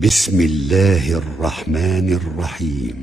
بسم الله الرحمن الرحيم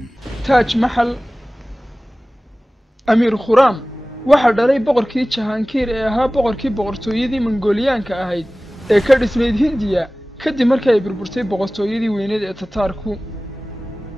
taaj maxal amiir khuraam waxaa dhalay boqorkii jahaankiir ee ahaa boqorkii boqortooyadii mongooliyaanka ahayd ee ka dhisnayd hindiya kadib markii ay burburtay boqortooyadii weyneed ee tataarku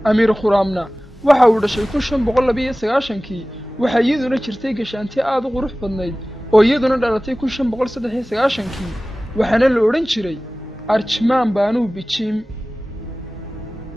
amiir khuraamna waxa uu dhashay kun shan boqol labiiyo sagaashankii waxaa iyaduna jirtay gashaanti aad u qurux badnayd oo iyaduna dhalatay kun shan boqol saddex iyo sagaashankii waxaana la odhan jiray arjmaan baanuu bijiim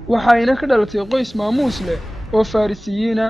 waxayna ka dhalatay qoys maamuus leh oo farrisiyiina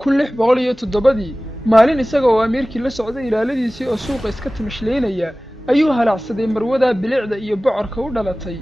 kun lix boqol iyo toddobadii maalin isaga oo amiirkii la socday ilaaladiisii oo suuqa iska timashlaynaya ayuu halaacsaday marwadaa bilicda iyo bocorka u dhalatay.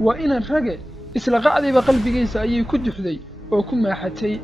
Waa inan rage isla qacdiiba qalbigiisa ayay ku duxday oo ku maaxatay.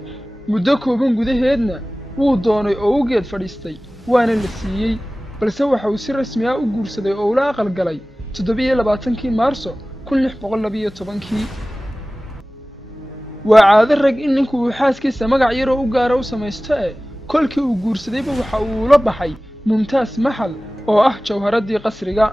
Muddo kooban gudaheedna wuu doonay oo u geed fadhiistay waana la siiyey. Balse waxa uu si rasmi ah u guursaday oo ula aqal galay labaatankii maarso kun lix boqol labiyo tobankii waa caado rag in ninku uu xaaskiisa magac yaroo u gaara u samaysto eh kolkii uu guursadayba waxa uu ula baxay mumtaas maxal oo ah jawharaddii qasriga.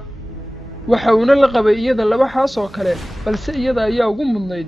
Waxa uuna la qabay iyada laba xaas oo kale balse iyada ayaa ugu mudnayd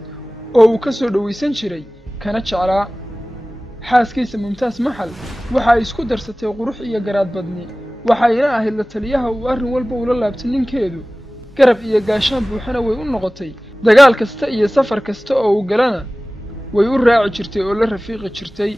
oo uu ka soo dhowaysan jiray kana jeclaa. Xaaskiisa mumtaas maxal waxa ay isku darsatay qurux iyo garaad badni. Waxayna ahayd la taliyaha uu arrin walba ula laabtay ninkeedu. Garab iyo gaashaan buuxana way u noqotay. Dagaal kasta iyo safar kasta oo uu galana way u raaci jirtay oo la rafiiqi jirtay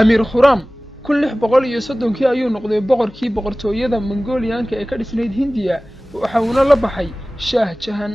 amiir khuraam. Kun lix boqol iyo soddonkii ayuu noqday boqorkii boqortooyada mongooliyaanka ee ka dhisnayd hindiya waxa uuna la baxay shaah jahan.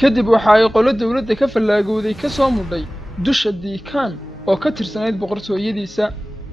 Kadib waxa ay qolo dowladda ka fallaagowday ka soo mudhay dusha diikaan oo ka tirsanayd boqortooyadiisa.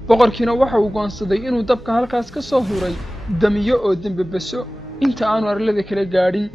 Boqorkiina waxa uu go'aansaday inuu dabka halkaas ka soo huray damiyo oo dembebeso inta aanu arlada kala gaadhin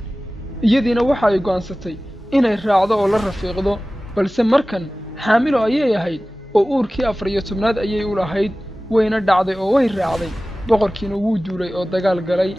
iyadiina waxa ay go'aansatay inay raacdo oo la rafiiqdo balse markan xaamilo ayay ahayd oo uurkii afar iyo tobnaad ayay u lahayd wayna dhacday oo way raacday boqorkiina wuu duulay oo dagaal galay.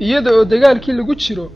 Iyada oo dagaalkii lagu jiro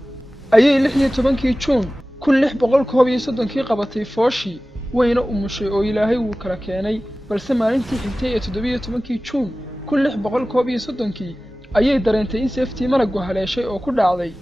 ayay lix iyo tobankii juun kun lix boqol koob iyo soddonkii qabatay fooshii wayna umushay oo ilaahay wuu kala keenay balse maalintii xigtay ee toddobiyo tobankii juun kun lix boqol koob iyo soddonkii ayay dareentay in seeftii malaggu haleeshay oo ku dhacday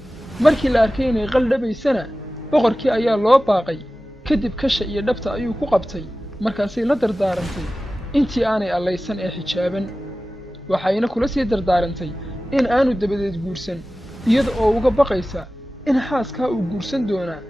markii la arkay inay qal dhabaysana boqorkii ayaa loo baaqay. Kadib kasha iyo dhabta ayuu ku qabtay. Markaasay la dardaarantay. Intii aanay allaysan ee xijaaban. Waxayna kula sii dardaarantay in aanu dabadeed guursan iyada oo uga baqaysa in xaaskaa uu guursan doonaa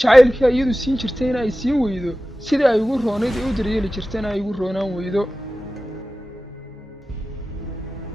jacaylkii iyadu siin jirtayna ay siin weydo sidii ay ugu roonayd ee u daryeeli jirtayna ay ugu roonaan weydo.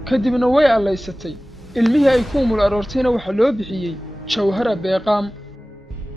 Kadibna way allaysatay. Ilmihii ay ku umul aroortayna waxaa loo bixiyey jawhara beeqaam.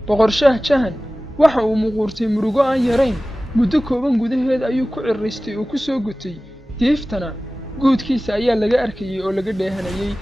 Boqorshaah jahan waxa uu muquurtay murugo aan yarayn muddo kooban gudaheed ayuu ku cirraystay oo ku soo gutay. Diiftana guudkiisa ayaa laga arkayey oo laga dheehanayey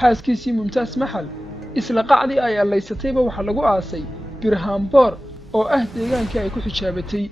xaaskiisii mumtaas maxal isla qacdii ay allaysatayba waxaa lagu aasay. Birhaamboor oo ah deegaankii ay ku xijaabatay.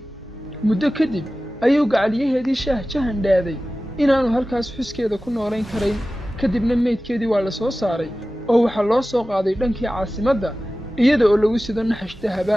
Muddo kadib ayuu gacaliyaheedii shaah jahan dhaaday. Inaanu halkaas xuskeeda ku noolayn karayn kadibna meydkeedii waa la soo saaray oo waxaa loo soo qaaday dhankii caasimadda iyada oo lagu sido naxash dahaba.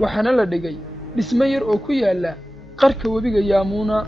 Waxaana la dhigay dhismo yar oo ku yaalla qarka webiga yaamuuna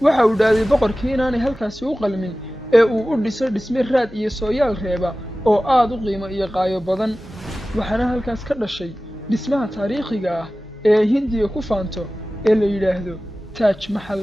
waxa uu dhaaday boqorkii inaanay halkaasi u qalmin ee uu u dhiso dhisme raad iyo sooyaal reeba oo aad u qiimo iyo qaayo badan. Waxaana halkaas ka dhashay dhismaha taariikhiga ah ee hindiya ku faanto ee la yidhaahdo taaj maxal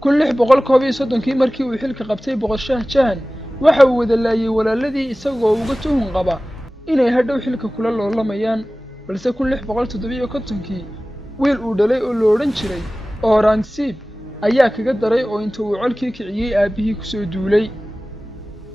kun lix boqol koob iyo soddonkii markii uu xilka qabtay boqorshaah jahan waxa uu wada laayey walaaladii isagoo uga tuhun qaba inay hadhow xilka kula loolamayaan balse kun lix boqol toddobiyo kontonkii wiil uu dhalay oo lo odhan jiray oorangsiib ayaa kaga daray oo inta uu colkii kiciyey aabbihii ku soo duulay.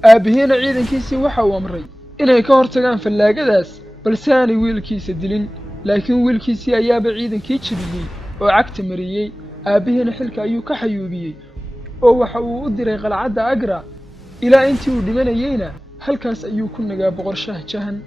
Aabbihiina ciidankiisii waxa uu amray inay ka hortagaan fallaagadaas balse aanay wiilkiisa dilin laakiin wiilkiisii ayaaba ciidankii jebiyey oo cagta mariyey. Aabbihiina xilka ayuu ka xayuubiyey oo waxa uu u diray qalcadda agra ilaa intii uu dhimanayeyna halkaas ayuu ku nagaa boqorshaah jahan.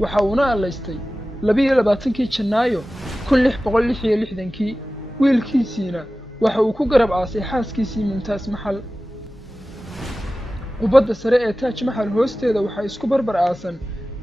Waxa uuna allaystay labiiyo labaatankii jannaayo kun lix boqol lix iyo lixdankii. Wiilkiisiina waxa uu ku garab aasay xaaskiisii mumtaas maxal. Qubadda sare ee taaj maxal hoosteeda waxaa isku barbar aasan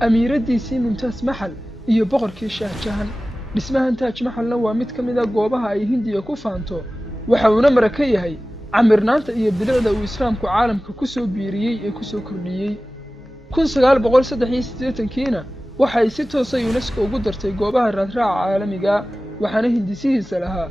amiiraddiisii mumtaas maxal iyo boqorkii shaah jahan. Dhismahan taaj maxalna waa mid ka mid a goobaha ay hindiya ku faanto waxa uuna mara ka yahay camirnaanta iyo bilicda uu islaamku caalamka ku soo biiriyey ee ku soo kordhiyey. kun sagaal boqol saddex iyo siddeetankiina waxay si toosa yunesko ugu dartay goobaha raadraaca caalamiga waxaana hindisihiisa lahaa.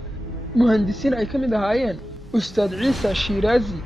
Muhandisiin ay ka mid ahaayeen ustaad ciisa shiiraazi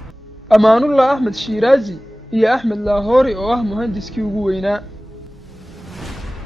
ammaanullah axmed shiiraazi iyo axmed laahoori oo ah muhandiskii ugu weynaa.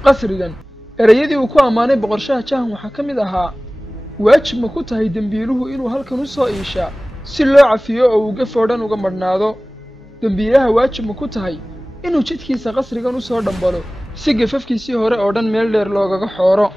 Qasrigan ereyadii uu ku ammaanay boqorshaha jahan waxaa ka mid ahaa waajib ma ku tahay dembiiluhu inuu halkan u soo iishaa si loo cafiyo oo uu gafoo dhan uga madhnaado dembiilaha waajib ma ku tahay inuu jidkiisa qasrigan u soo dhambalo si gafafkiisii hore oo dhan meel dheer loogaga xooro.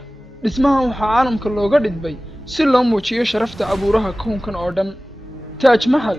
Dhismahan waxaa caalamka looga dhidbay si loo muujiyo sharafta abuuraha kownkan oo dhan. Taaj maxal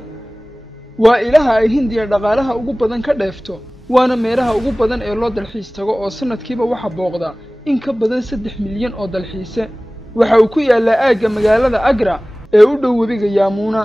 waa ilaha ay hindiya dhaqaalaha ugu badan ka dheefto waana meelaha ugu badan ee loo dalxiis tago oo sannadkiiba waxa booqda in ka badan saddex milyan oo dalxiise. Waxa uu ku yaallaa aagga magaalada agra ee u dhow webiga yaamuuna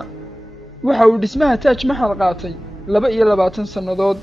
waxa uu dhismaha taaj maxal qaatay laba iyo labaatan sannadood.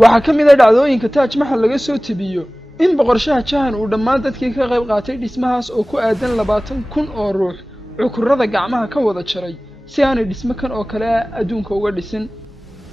Waxaa ka mid a dhacdooyinka taaj maxal laga soo tebiyo in boqorshaha jahan uu dhammaan dadkii ka qayb qaatay dhismahaas oo ku aadan labaatan kun oo ruux cukurrada gacmaha ka wada jaray si aanay dhismo kan oo kale ah adduunka uga dhisin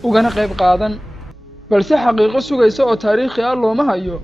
ugana qayb qaadan. Balse xaqiiqo sugaysa oo taariikhi ah looma hayo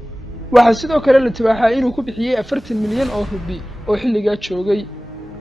waxaa sidoo kale la tibaaxaa inuu ku bixiyey afartan milyan oo rubi oo xilligaa joogay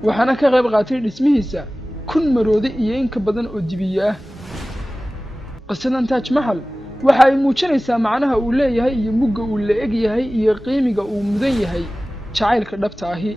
waxaana ka qayb qaatay dhismihiisa kun maroodi iyo in ka badan oo dibiye ah. Qisadan taaj maxal waxa ay muujinaysaa macnaha uu leeyahay iyo mugga uu la eg yahay iyo qiimiga uu mudan yahay jacaylka dhabta ahi.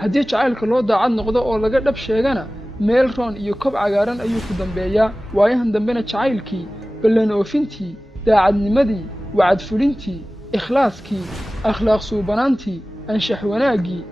Haddii jacaylka loo daacad noqdo oo laga dhab sheegana meel roon iyo kob cagaaran ayuu ku dambeeyaa. Waayahan dambena jacaylkii ballan oofintii daacadnimadii wacad fulintii ikhlaaskii akhlaaq suubanaantii anshax wanaaggii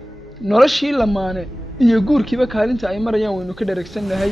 noloshii lamaane iyo guurkiiba kaalinta ay marayaan waynu ka dheragsannahay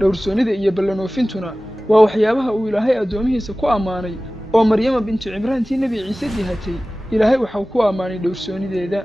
dhowrsoonnida iyo ballan oofintuna waa waxyaabaha uu ilaahay addoomihiisa ku ammaanay oo maryama bintu cimraantii nebi ciise dihatay ilaahay waxau ku ammaanay dhowrsoonideeda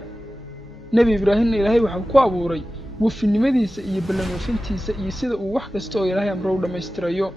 nebi ibraahimna ilaahay waxau ku abuuray wufinimadiisa iyo ballan oofintiisa iyo sida uu wax kasta oo ilaahay amro u dhammaystirayo.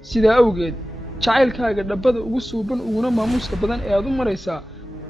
Sidaa awgeed jacaylkaaga dhabbada ugu suuban uguna maamuuska badan ee aad u maraysaa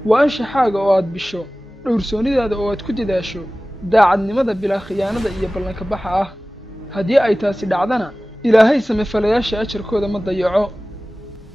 waa anshaxaaga oo aad bisho. Dhowrsoonidaada oo aad ku dadaasho daacadnimada bilaa khiyaanada iyo ballanka baxa ah. Haddii ay taasi dhacdana ilaahay samefalayaasha ajarkooda ma dayaco.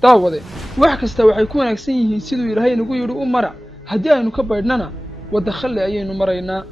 Daawade wax kasta waxay ku wanaagsan yihiin siduu ilaahay nagu yidhi u mara. Haddii aynu ka baydhnana wadda khalli ayaynu maraynaa.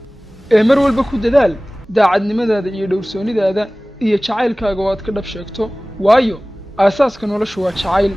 Ee mar walba ku dadaal daacadnimadaada iyo dhowrsoonidaada iyo jacaylkaaga oo aad ka dhab sheegto. Waayo aasaaska noloshu waa jacayl